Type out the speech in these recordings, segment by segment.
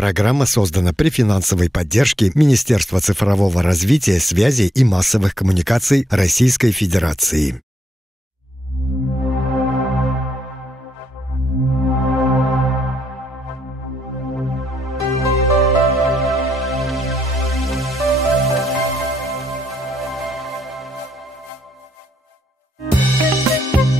Программа создана при финансовой поддержке Министерства цифрового развития, связи и массовых коммуникаций Российской Федерации.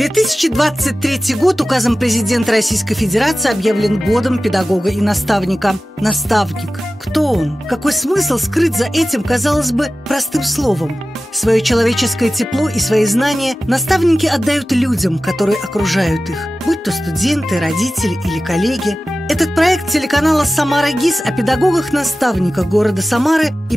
2023 год указом президента Российской Федерации объявлен годом педагога и наставника. Наставник. Кто он? Какой смысл скрыт за этим, казалось бы, простым словом? Свое человеческое тепло и свои знания наставники отдают людям, которые окружают их, будь то студенты, родители или коллеги. Этот проект телеканала «Самара ГИС» о педагогах-наставниках города Самары и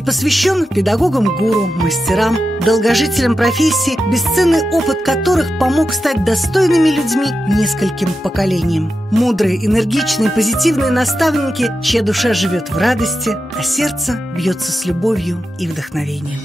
посвящен педагогам-гуру, мастерам, долгожителям профессии, бесценный опыт которых помог стать достойными людьми нескольким поколениям. Мудрые, энергичные, позитивные наставники, чья душа живет в радости, а сердце бьется с любовью и вдохновением.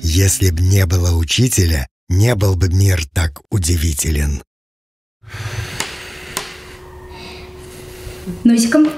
Если б не было учителя, не был бы мир так удивителен. Носиком.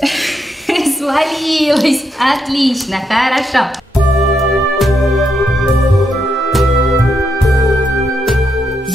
Свалилась. Отлично, хорошо.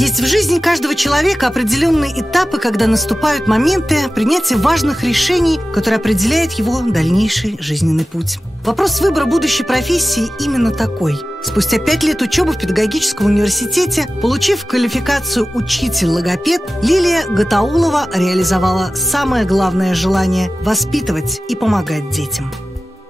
Есть в жизни каждого человека определенные этапы, когда наступают моменты принятия важных решений, которые определяют его дальнейший жизненный путь. Вопрос выбора будущей профессии именно такой. Спустя пять лет учебы в педагогическом университете, получив квалификацию учитель-логопед, Лилия Гатаулова реализовала самое главное желание – воспитывать и помогать детям.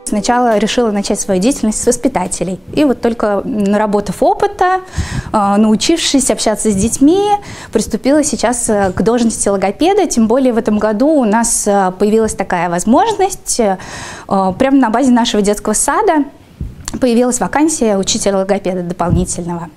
Сначала решила начать свою деятельность с воспитателей. И вот только наработав опыта, а, научившись общаться с детьми, приступила сейчас э, к должности логопеда. Тем более в этом году у нас э, появилась такая возможность. Э, прямо на базе нашего детского сада появилась вакансия учителя логопеда дополнительного.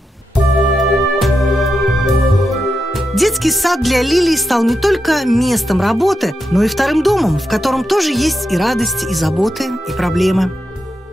Детский сад для Лилии стал не только местом работы, но и вторым домом, в котором тоже есть и радости, и заботы, и проблемы.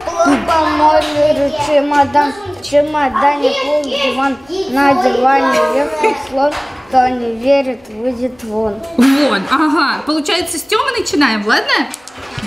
По морю чемодан, в чемодане пол диван, на диване вверх слон, кто не верит, выйдет вон. Вон, ага. Получается, с Тёмы начинаем, ладно?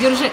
Держи.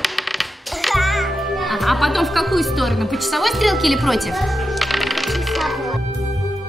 А потом в какую сторону? По часовой стрелке или против?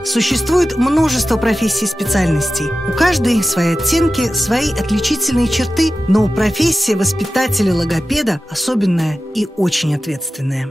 Существует множество профессий и специальностей. У каждой свои оттенки, свои отличительные черты, но профессия воспитателя-логопеда особенная и очень ответственная.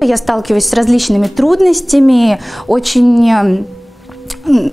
Я сталкиваюсь с различными трудностями, очень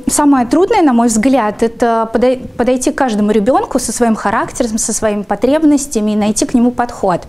Самое трудное, на мой взгляд, это подойти к каждому ребенку со своим характером, со своими потребностями и найти к нему подход.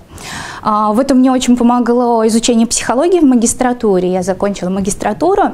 А, в этом мне очень помогло изучение психологии в магистратуре. Я закончила магистратуру.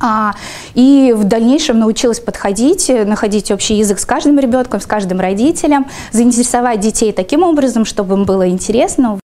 А, и в дальнейшем научилась подходить, находить общий язык с каждым ребенком, с каждым родителем, заинтересовать детей таким образом, чтобы им было интересно.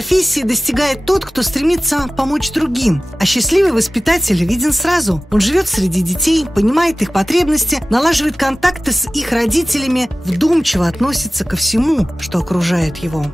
Профессии достигает тот, кто стремится помочь другим. А счастливый воспитатель виден сразу. Он живет среди детей, понимает их потребности, налаживает контакты с их родителями, вдумчиво относится ко всему, что окружает его.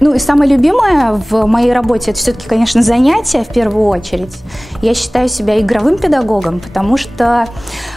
Ну и самое любимое в моей работе это все-таки, конечно, занятия в первую очередь. Я считаю себя игровым педагогом, потому что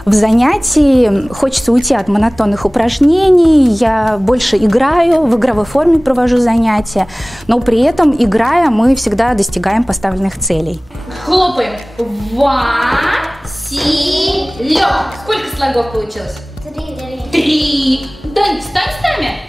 в занятии хочется уйти от монотонных упражнений, я больше играю, в игровой форме провожу занятия, но при этом, играя, мы всегда достигаем поставленных целей. Хлопаем. Василек. Сколько слогов получилось? Три. Три. Дань, встань с нами.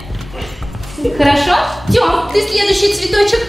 Хорошо? Тём, ты следующий цветочек.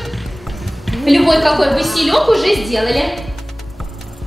Любой какой Василек уже сделали.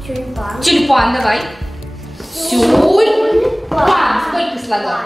Тюльпан. Тюльпан, давай. Тюльпан. Сколько слогов?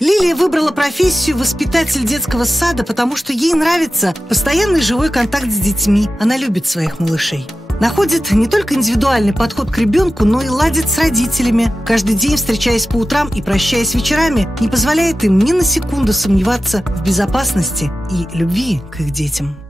Лилия выбрала профессию воспитатель детского сада, потому что ей нравится постоянный живой контакт с детьми. Она любит своих малышей. Находит не только индивидуальный подход к ребенку, но и ладит с родителями. Каждый день, встречаясь по утрам и прощаясь вечерами, не позволяет им ни на секунду сомневаться в безопасности и любви к их детям.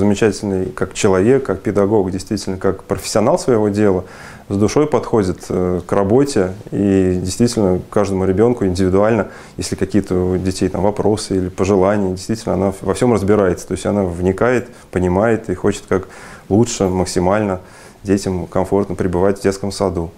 Замечательный как человек, как педагог, действительно как профессионал своего дела. с душой подходит к работе и действительно каждому ребенку индивидуально, если какие-то у детей там вопросы или пожелания, действительно она во всем разбирается, то есть она вникает, понимает и хочет как лучше, максимально детям комфортно пребывать в детском саду.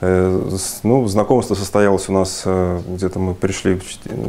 Э, ну, знакомство состоялось у нас, э, где-то мы пришли,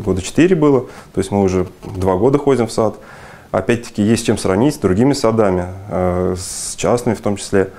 года 4 было, то есть мы уже два года ходим в сад. Опять-таки есть чем сравнить с другими садами, э, с частными в том числе.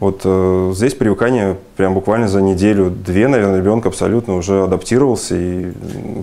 Вот здесь привыкание прям буквально за неделю-две, наверное, ребенок абсолютно уже адаптировался и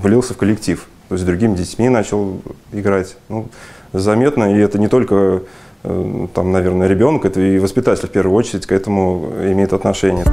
влился в коллектив. То есть с другими детьми начал играть. Ну, заметно, и это не только там, наверное, ребенок, это и воспитатель в первую очередь к этому имеет отношение.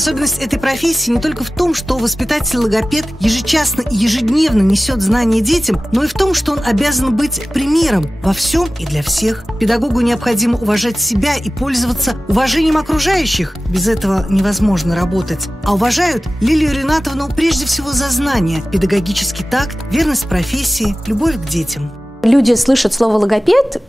Особенность этой профессии не только в том, что воспитатель-логопед ежечасно и ежедневно несет знания детям, но и в том, что он обязан быть примером во всем и для всех. Педагогу необходимо уважать себя и пользоваться уважением окружающих. Без этого невозможно работать. А уважают Лилию Ринатовну прежде всего за знания, педагогический такт, верность профессии, любовь к детям. Люди слышат слово логопед,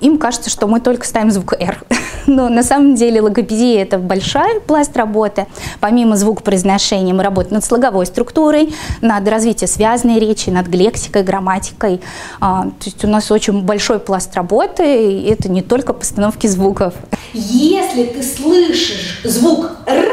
им кажется, что мы только ставим звук «р». Но на самом деле логопедия – это большая пласт работы. Помимо звукопроизношения мы работаем над слоговой структурой, над развитием связанной речи, над лексикой, грамматикой. А, то есть у нас очень большой пласт работы, и это не только постановки звуков. Если ты слышишь звук «р»,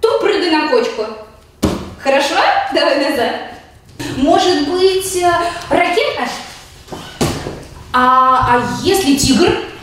то прыгай на кочку. Хорошо? Давай назад. Может быть, э, ракета? А, а если тигр?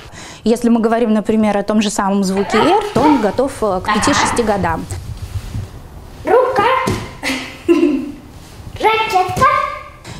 Если мы говорим, например, о том же самом звуке «р», то он готов э, к 5-6 годам.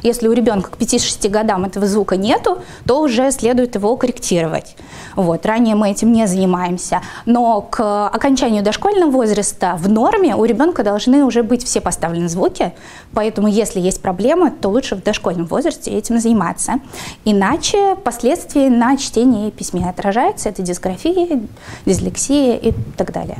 Если у ребенка к 5-6 годам этого звука нету, то уже следует его корректировать. Вот. Ранее мы этим не занимаемся. Но к окончанию дошкольного возраста в норме у ребенка должны уже быть все поставлены звуки. Поэтому если есть проблемы, то лучше в дошкольном возрасте этим заниматься. Иначе последствия на чтении и письме отражаются. Это дисграфия, дислексия и так далее.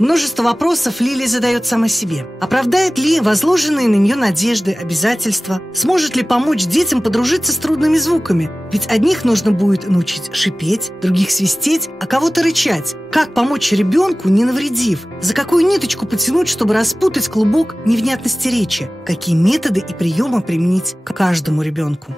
Множество вопросов Лили задает сама себе. Оправдает ли возложенные на нее надежды, обязательства? Сможет ли помочь детям подружиться с трудными звуками? Ведь одних нужно будет научить шипеть, других свистеть, а кого-то рычать. Как помочь ребенку, не навредив? За какую ниточку потянуть, чтобы распутать клубок невнятности речи? Какие методы и приемы применить к каждому ребенку?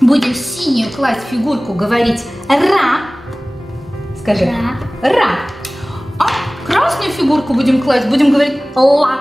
Будем синюю класть фигурку, говорить «ра». Скажи «ра». «Ра». Фигурку будем класть, будем говорить ла.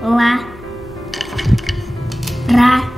Ла. Ра.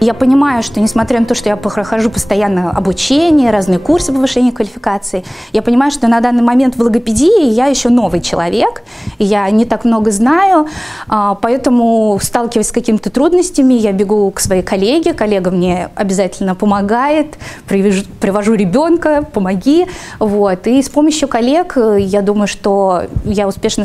Я понимаю, что несмотря на то, что я прохожу постоянно обучение, разные курсы повышения квалификации, я понимаю, что на данный момент в логопедии я еще новый человек, я не так много знаю, а, поэтому, сталкиваясь с какими-то трудностями, я бегу к своей коллеге, коллега мне обязательно помогает, привожу, привожу ребенка, помоги, вот, и с помощью коллег э, я думаю, что я успешно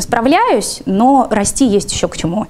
справляюсь, но расти есть еще к чему.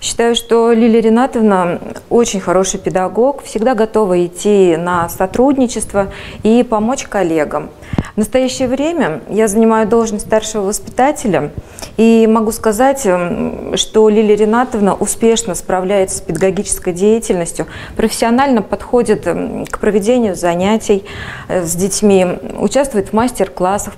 Считаю, что Лилия Ринатовна очень хороший педагог, всегда готова идти на сотрудничество и помочь коллегам. В настоящее время я занимаю должность старшего воспитателя и могу сказать, эм, что Лилия Ринатовна успешно справляется с педагогической деятельностью, профессионально подходит эм, к проведению занятий э, с детьми, участвует в мастер-классах, в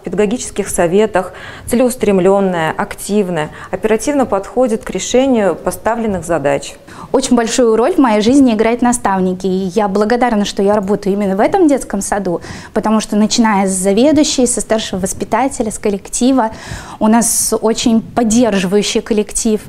педагогических советах, целеустремленная, активная, оперативно подходит к решению поставленных задач. Очень большую роль в моей жизни играют наставники. И я благодарна, что я работаю именно в этом детском саду, потому что начиная с заведующей, со старшего воспитателя, с коллектива, у нас очень поддерживающий коллектив.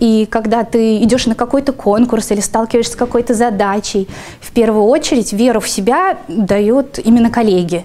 И когда ты идешь на какой-то конкурс или сталкиваешься с какой-то задачей, в первую очередь веру в себя дают именно коллеги.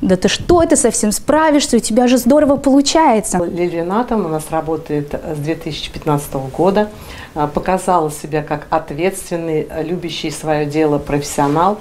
Да ты что, ты совсем справишься, у тебя же здорово получается. Лилия Натан у нас работает с 2015 года. А, показала себя как ответственный, любящий свое дело профессионал,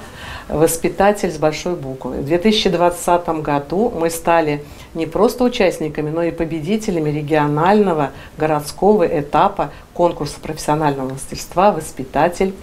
воспитатель с большой буквы. В 2020 году мы стали не просто участниками, но и победителями регионального городского этапа конкурса профессионального мастерства «Воспитатель».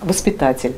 воспитатель.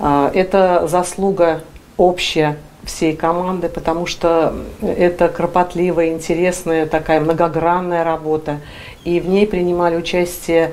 А, это заслуга общая всей команды, потому что это кропотливая, интересная, такая многогранная работа. И в ней принимали участие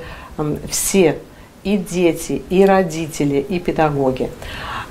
все и дети, и родители, и педагоги.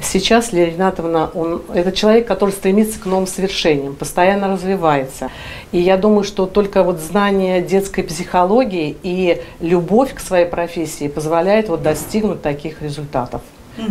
Сейчас Лилия Ринатовна, он, это человек, который стремится к новым свершениям, постоянно развивается. И я думаю, что только вот знание детской психологии и любовь к своей профессии позволяет вот достигнуть таких результатов.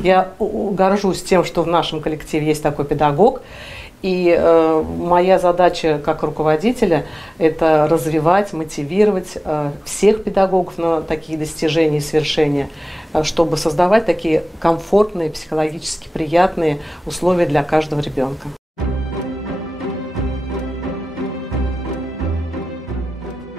Я горжусь тем, что в нашем коллективе есть такой педагог. И э, моя задача как руководителя – это развивать, мотивировать э, всех педагогов на такие достижения и свершения, э, чтобы создавать такие комфортные, психологически приятные условия для каждого ребенка.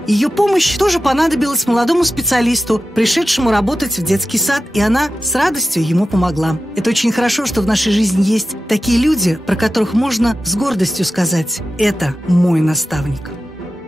Ее помощь тоже понадобилась молодому специалисту, пришедшему работать в детский сад, и она с радостью ему помогла. Это очень хорошо, что в нашей жизни есть такие люди, про которых можно с гордостью сказать «это мой наставник».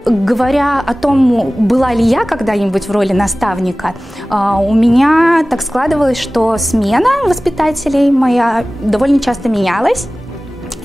Говоря о том, была ли я когда-нибудь в роли наставника, а, у меня так складывалось, что смена воспитателей моя довольно часто менялась.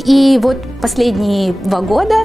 И вот последние два года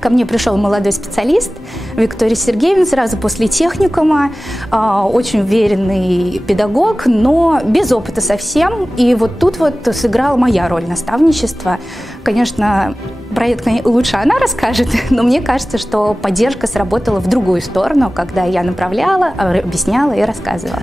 ко мне пришел молодой специалист Виктория Сергеевна сразу после техникума, а, очень уверенный педагог, но без опыта совсем. И вот тут вот сыграла моя роль наставничества. Конечно, про это лучше она расскажет, но мне кажется, что поддержка сработала в другую сторону, когда я направляла, объясняла и рассказывала.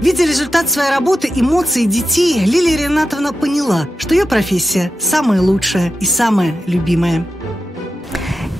Видя результат своей работы, эмоции детей, Лилия Ренатовна поняла, что ее профессия самая лучшая и самая любимая.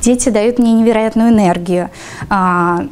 Дети дают мне невероятную энергию. А,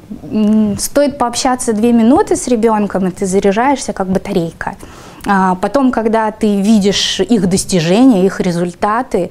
стоит пообщаться две минуты с ребенком, и ты заряжаешься как батарейка. А потом, когда ты видишь их достижения, их результаты,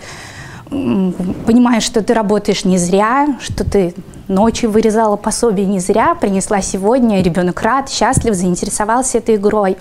понимаешь, что ты работаешь не зря, что ты ночью вырезала пособие не зря, принесла сегодня, ребенок рад, счастлив, заинтересовался этой игрой.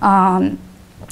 А,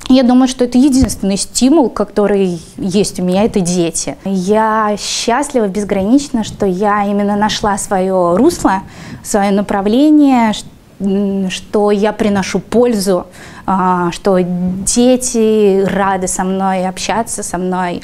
я думаю, что это единственный стимул, который есть у меня, это дети. Я счастлива безгранично, что я именно нашла свое русло, свое направление, что я приношу пользу, а, что дети рады со мной общаться, со мной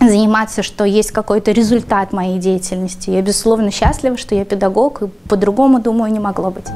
заниматься, что есть какой-то результат моей деятельности. Я, безусловно, счастлива, что я педагог, и по-другому, думаю, не могло быть.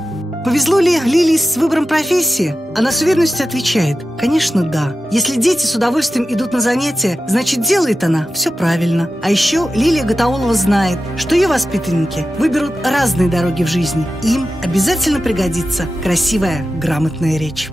Повезло ли Лилии с выбором профессии? Она с уверенностью отвечает, конечно, да. Если дети с удовольствием идут на занятия, значит, делает она все правильно. А еще Лилия Гатаулова знает, что ее воспитанники выберут разные дороги в жизни. Им обязательно пригодится красивая, грамотная речь.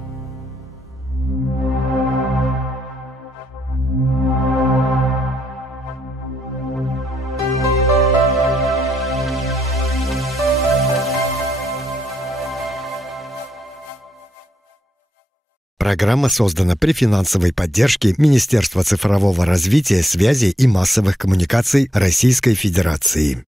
Программа создана при финансовой поддержке Министерства цифрового развития, связи и массовых коммуникаций Российской Федерации.